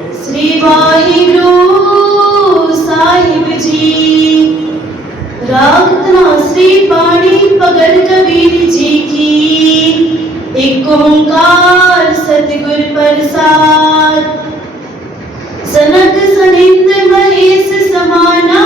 श्री वाहिगुरु साहिब जी। रागतना श्री पाणी भगत कबीर जी की। एक ओंकार सतगुर प्रसाद। सनक सनिंद महेश समाना।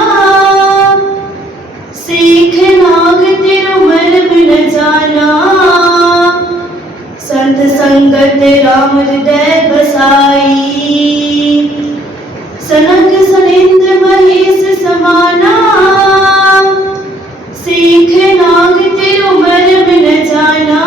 सीख नाग तिरुमल बिन जाना। संत संगत राम हृदय बसाई समाना सीख नाग में न जाना।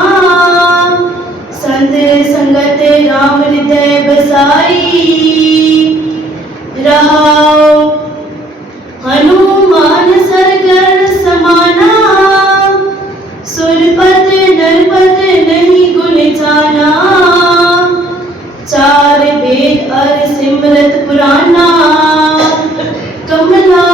संत संगत राम हृदय बसाई।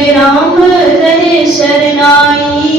में राम रहे शरणाई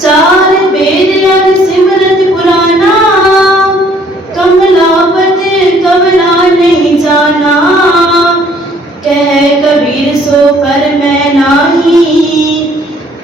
चार वेद अर सिमरत पुराना कमलापत कमला नहीं जाना कह कबीर सो पर मैं नाही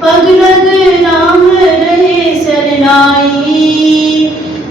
पग लग राम रहे शरणाई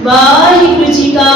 वाहिगुरु जी का